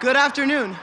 Good afternoon.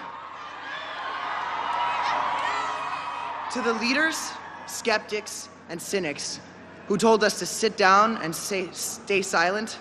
To the leaders, skeptics, and cynics who told us to sit down and say, stay silent,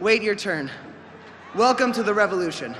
wait your turn. Welcome to the revolution.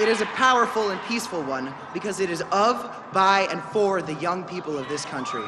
It is a powerful and peaceful one because it is of, by, and for the young people of this country.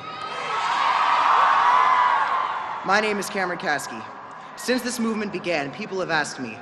My name is Cameron Kasky. Since this movement began, people have asked me,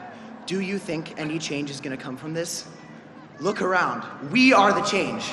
do you think any change is going to come from this? Look around. We are the change.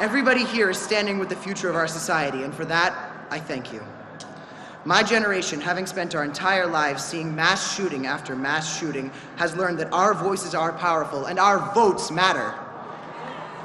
Everybody here is standing with the future of our society, and for that, I thank you. My generation, having spent our entire lives seeing mass shooting after mass shooting, has learned that our voices are powerful and our votes matter.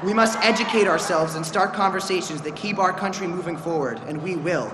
We must educate ourselves and start conversations that keep our country moving forward, and we will.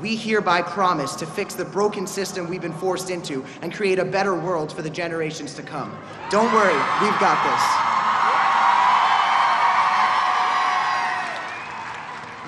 We hereby promise to fix the broken system we've been forced into and create a better world for the generations to come. Don't worry, we've got this.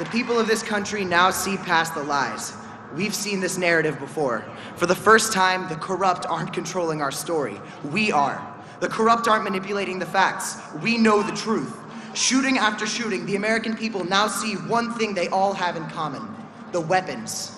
The people of this country now see past the lies. We've seen this narrative before. For the first time, the corrupt aren't controlling our story. We are. The corrupt aren't manipulating the facts. We know the truth. Shooting after shooting, the American people now see one thing they all have in common the weapons.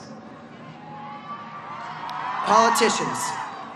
Politicians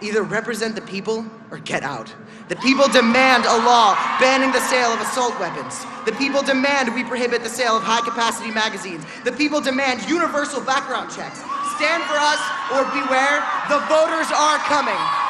either represent the people or get out. The people demand a law banning the sale of assault weapons. The people demand we prohibit the sale of high capacity magazines. The people demand universal background checks. Stand for us or beware, the voters are coming.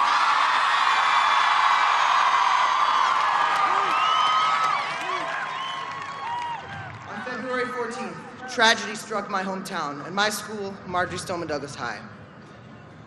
Tragedy struck my hometown and my school, Marjory Stoneman Douglas High.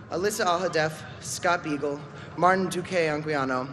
Alyssa Alhadeff, Scott Beigel, Martin Duque Anguiano,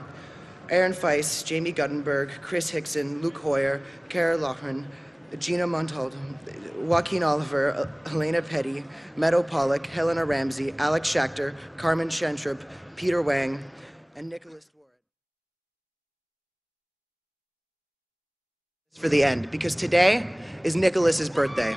Aaron Feis, Jaime Guttenberg, Chris Hixon, Luke Hoyer, Cara Loughran, Gina Montalto, Joaquin Oliver, Alaina Petty, Meadow Pollack, Helena Ramsay, Alex Schachter, Carmen Schentrup, Peter Wang, and Nicholas For the end, because today is Nicholas's birthday.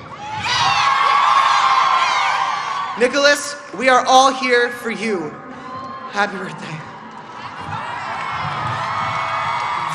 Nicholas, we are all here for you. Happy birthday.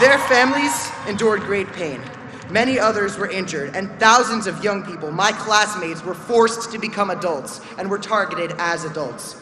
Their families endured great pain. Many others were injured, and thousands of young people, my classmates, were forced to become adults and were targeted as adults.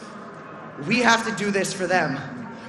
We have to do this for them.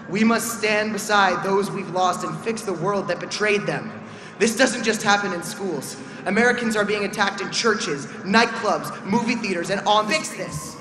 We must stand beside those we've lost and fix the world that betrayed them. This doesn't just happen in schools. Americans are being attacked in churches, nightclubs, movie theaters, and on the Fix this.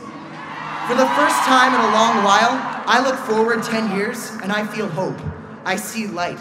For the first time in a long while, I look forward 10 years and I feel hope. I see light.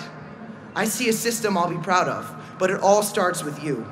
I see a system I'll be proud of, but it all starts with you.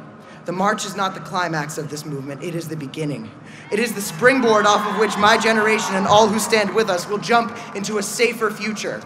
The march is not the climax of this movement, it is the beginning. It is the springboard off of which my generation and all who stand with us will jump into a safer future.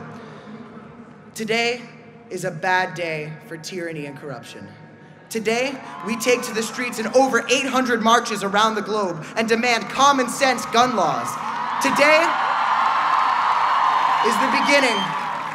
Today is a bad day for tyranny and corruption. Today, we take to the streets in over 800 marches around the globe and demand common sense gun laws. Today is the beginning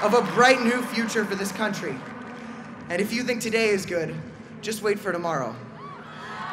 of a bright new future for this country. And if you think today is good, just wait for tomorrow.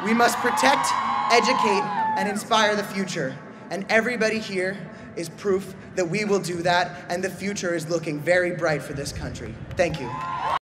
We must protect, educate, and inspire the future. And everybody here is proof that we will do that, and the future is looking very bright for this country. Thank you.